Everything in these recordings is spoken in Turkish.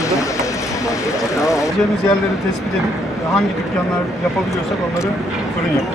sıkıntı? Alacağımız yerleri tespit edip hangi dükkanlar yapabiliyorsak onları fırın yap.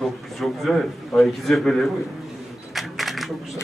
Çok çok güzel. Ay iki cepheli. Çok güzel.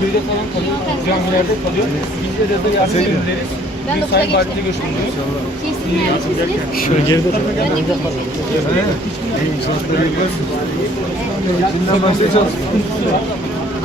Köyde falan kalıyor, camilerde kalıyor. Biz de de yardım ederiz. Ben de sayın buraya valide görüşmüştük. Siz neredesiniz? Şöyle geride Ben de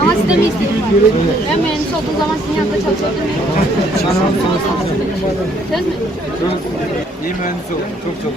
Ama siz de mi istiyorsunuz? Ben mühendis olduğum zaman sizin yanında çalışabilir miyim? Söz mü? İyi mühendis olun. Çok çalış.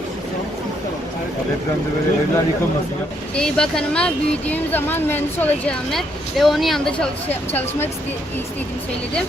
Depremde böyle evler yıkılmasın. Ee, bakanıma büyüdüğüm zaman mühendis olacağımı ve onun yanında çalış- çalışmak iste- istediğimi söyledim.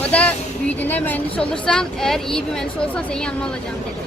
O da büyüdüğünde mühendis olursan, eğer iyi bir mühendis olursan senin yanıma alacağım dedi.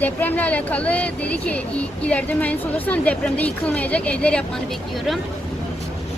Depremle alakalı dedi ki "İ- ileride mühendis olursan depremde yıkılmayacak evler yapmanı bekliyorum.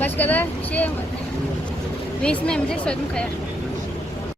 Başka da bir şey yapmadı. Ve ismim Emre, soyadım Kaya.